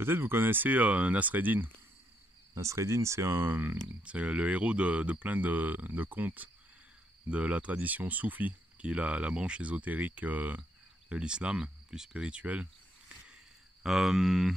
Peut-être vous connaissez euh, Nasreddin. Nasreddin, c'est le héros de, plein de, contes de la tradition soufie, qui est la, branche ésotérique euh, de l'islam, plus spirituelle. Euh,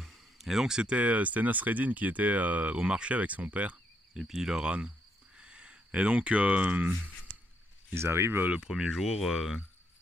et donc c'était Nasreddin qui était au marché avec son père, et puis leur âne. Et donc ils arrivent le premier jour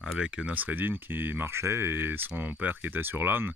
avec Nasreddin qui marchait et son père qui était sur l'âne.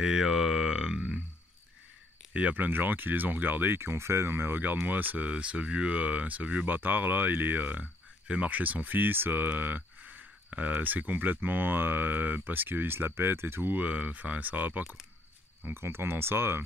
Euh, et il y a plein de gens qui les ont regardés et qui ont fait non mais regarde-moi ce, vieux euh, ce vieux bâtard là, il est euh, fait marcher son fils. c'est complètement parce qu'il se la pète et tout. Enfin, ça va pas quoi. Donc en entendant ça,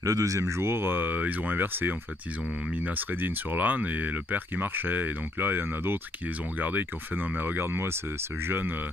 le deuxième jour, ils ont inversé en fait. Ils ont mis Nasreddin sur l'âne et le père qui marchait. Et donc là, il y en a d'autres qui les ont regardés et qui ont fait non mais regarde-moi ce jeune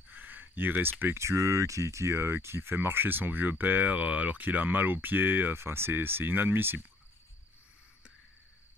irrespectueux, qui, qui, euh, qui, fait marcher son vieux père euh, alors qu'il a mal aux pieds. Enfin, c'est inadmissible.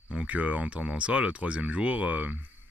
Donc, euh, en entendant ça, le troisième jour,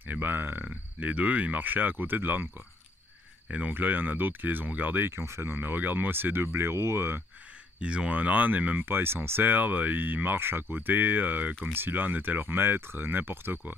eh ben, les deux, ils marchaient à côté de l'âne, quoi. Et donc là, il y en a d'autres qui les ont regardés et qui ont fait Non, mais regarde-moi ces deux blaireaux, ils ont un âne et même pas ils s'en servent, ils marchent à côté comme si l'âne était leur maître, n'importe quoi.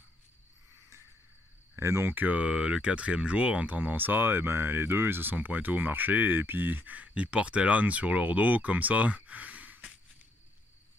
Et donc euh, le quatrième jour, en entendant ça, et eh ben, les deux ils se sont pointés au marché et puis ils portaient l'âne sur leur dos comme ça.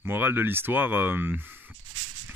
Morale de l'histoire, euh,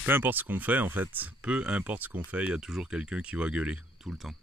peu importe ce qu'on fait en fait, peu importe ce qu'on fait, il y a toujours quelqu'un qui va gueuler tout le temps.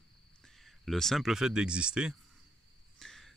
Le simple fait d'exister,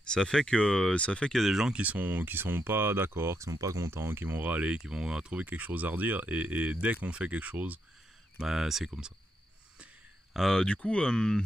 ça fait que ça fait qu'il y a des gens qui sont qui sont pas d'accord, qui sont pas contents, qui vont râler, qui vont trouver quelque chose à redire et, dès qu'on fait quelque chose, ben, c'est comme ça. Euh, du coup, euh,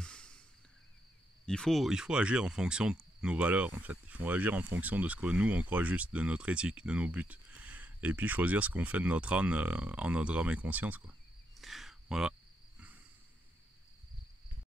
il, faut, il faut agir en fonction de nos valeurs, en fait. Il faut agir en fonction de ce que nous, on croit juste, de notre éthique, de nos buts. Et puis choisir ce qu'on fait de notre âne euh, en notre âme et conscience. Voilà.